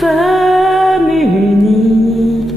femme unique,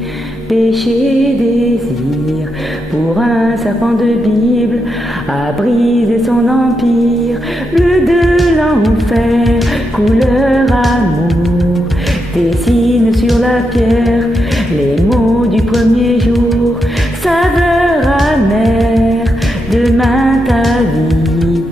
péché, désir, pour un serpent de Bible, a brisé son empire, bleu de l'enfer, couleur amour, dessine sur la pierre les mots du premier jour, saveur amère, demain ta vie,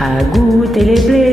à goûter les blés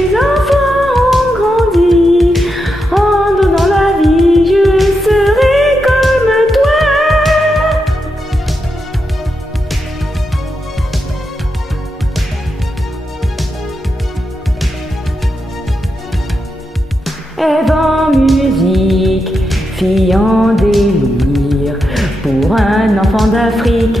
Ève en musique, fille en délire, pour un enfant d'Afrique,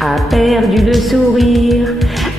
a perdu le sourire.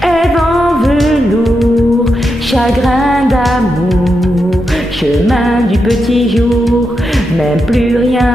Ève en velours, chagrin d'amour, chemin du petit jour, même plus rien.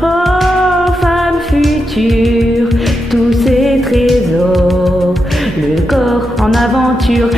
Oh, femme future, tous ces trésors, le corps en aventure.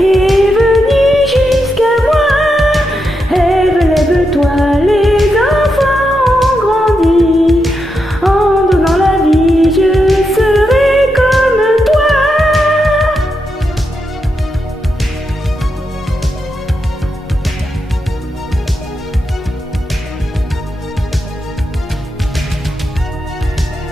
even